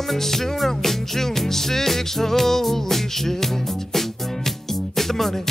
coming soon on June 6. Holy shit. Get the money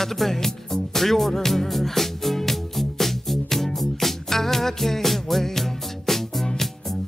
at the bank, pre order. I can't wait.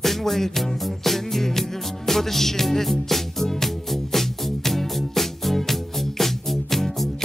Been waiting 10 years for this shit.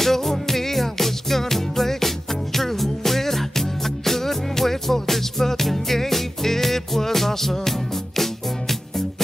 Told me I was gonna play. I drew it. I couldn't wait for this fucking game. It was awesome.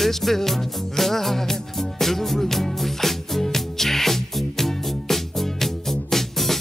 Let's build the hype to the roof.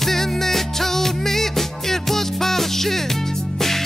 Then they told me it was of shit.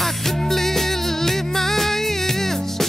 I couldn't believe my ears.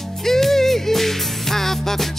I fucking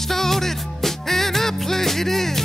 and I played it.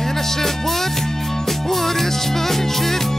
And I said, What? What is fucking shit?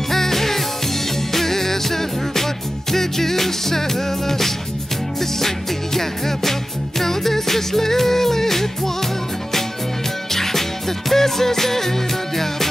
This is Lilith One. This isn't a Diablo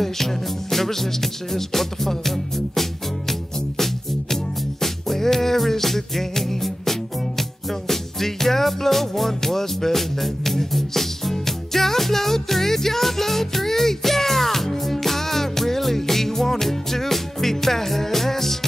Optimization, no resistances, what the fuck? Where is the game? No, Diablo 1 was better than this. Diablo 3, Diablo 3, yeah! I really wanted to be fast,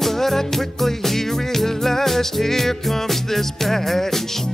but I quickly realized here comes this patch.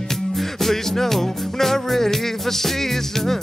Please no, we're not ready for seasons,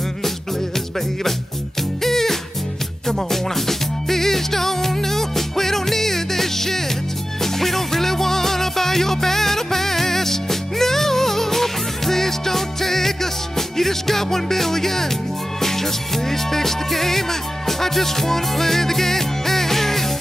just got one billion. Just please fix the game. I just wanna play the game. Hey,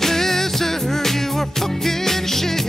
Blizzard, you are fucking shitty.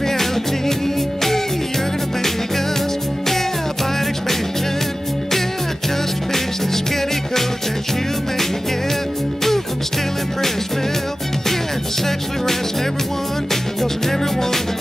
Reality. You're gonna make us, yeah, an expansion. Yeah, just fix the that you made. Yeah, stealing breast milk. Yeah, sexually harassing everyone, causing everyone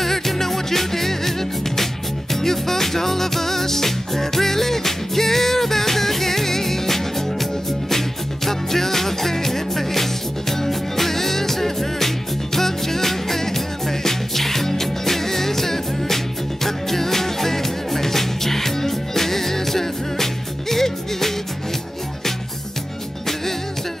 You know, you know what you did. You fucked all of us really